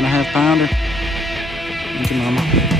Five and a half pounder. Thank you, Mama.